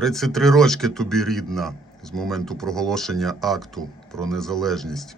33 рочки тобі рідна з моменту проголошення акту про незалежність.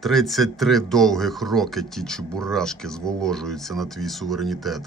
33 довгих роки ті чебурашки зволожуються на твій суверенітет,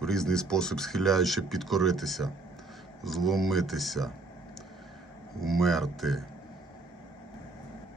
в різний спосіб схиляючи підкоритися, зломитися, вмерти.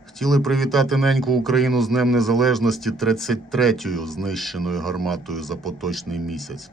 Хотіли привітати неньку Україну з Днем Незалежності 33-ю знищеною гарматою за поточний місяць.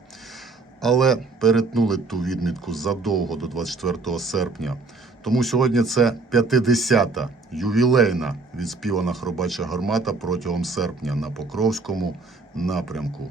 Але перетнули ту відмітку задовго до 24 серпня. Тому сьогодні це 50-та ювілейна відспівана хробача гармата протягом серпня на Покровському напрямку.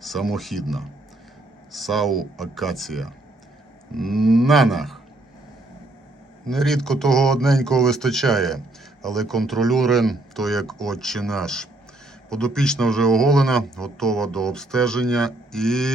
Самохідна. САУ Акація. Нанах. Нерідко того одненького вистачає, але контролюрин то як отче наш. Подопічна вже оголена, готова до обстеження і.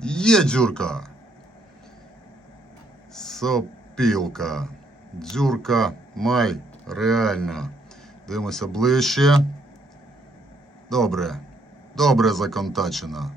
Є дзюрка. Сопілка. Дзюрка май реальна. Дивимося ближче. Добре. Добре законтачена.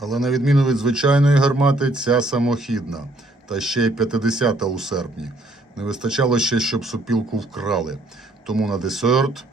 Але на відміну від звичайної гармати, ця самохідна. Та ще й 50-та у серпні. Не вистачало ще, щоб сопілку вкрали. Тому на десерт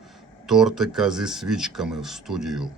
тортика зі свічками в студію.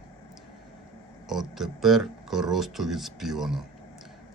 От тепер коросту відспівано.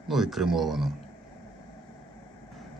Ну і кремовано.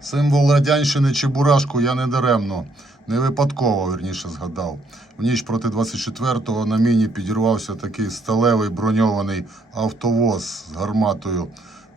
Символ радянщини Чебурашку я не даремно, не випадково, верніше згадав. В ніч проти 24-го на міні підірвався такий сталевий броньований автовоз з гарматою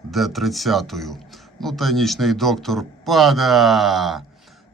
Д-30. Ну та нічний доктор пада.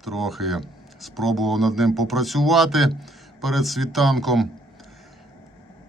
Трохи спробував над ним попрацювати перед світанком.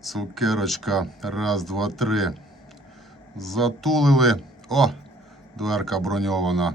Цукерочка. Раз, два, три. Затулили. О, дверка броньована.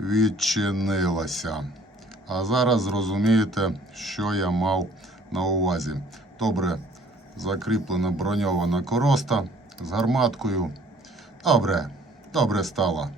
Відчинилася. А зараз зрозумієте, що я мав на увазі. Добре закріплена броньована короста з гарматкою. Добре, добре стало.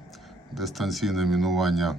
Дистанційне мінування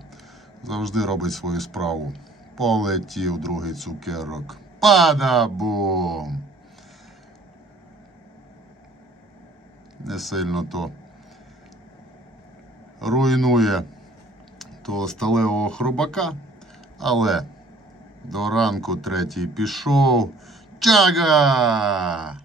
завжди робить свою справу. Полетів другий цукерок. Падабум! Не сильно то руйнує того сталевого хробака, але до ранку третій пішов. Чага!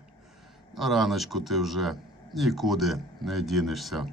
На раночку ти вже нікуди не дінешся.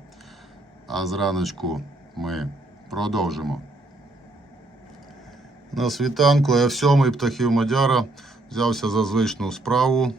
А з раночку ми продовжимо. На світанку F7 птахів Мадяра взявся за звичну справу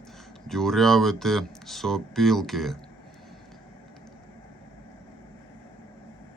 дюрявити сопілки.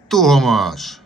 Томаш!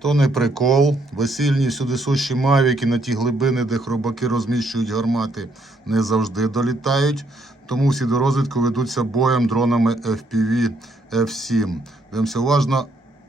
То не прикол. Весільні всюди сущі мавіки на ті глибини, де хробаки розміщують гармати, не завжди долітають. Тому всі до розвідку ведуться боєм дронами FPV F7. Дивимося уважно.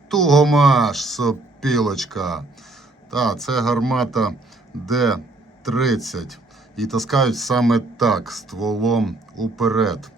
Тугомаш, сопілочка. Та, це гармата Д-30. І таскають саме так, стволом уперед.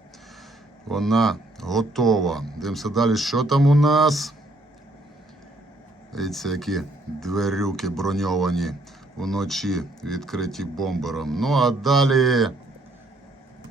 Вона готова. Дивимося далі, що там у нас. Дивіться, які дверюки броньовані вночі відкриті бомбером. Ну а далі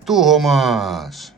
Тугомаш.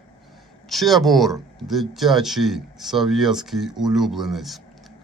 Чебур, дитячий совєтський улюбленець.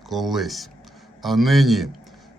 Колись. А нині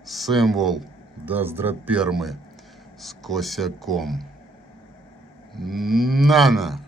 символ Даздрапірми з косяком. Нана.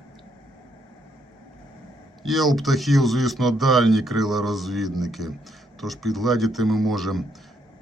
Є у птахів, звісно, дальні крила розвідники. Тож підгладіти ми можемо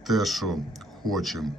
те, що хочемо.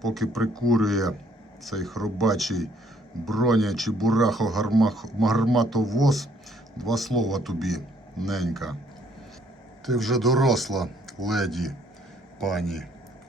Поки прикурює цей хробачий броня чи бурахо гарматовоз, два слова тобі, ненька. Ти вже доросла, леді, пані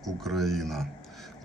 Україна.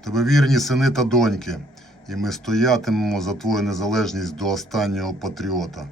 У тебе вірні сини та доньки, і ми стоятимемо за твою незалежність до останнього патріота,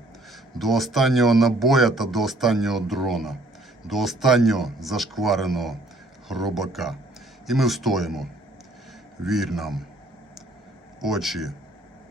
до останнього набоя та до останнього дрона, до останнього зашквареного хробака. І ми встоїмо. Вір нам, очі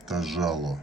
та жало.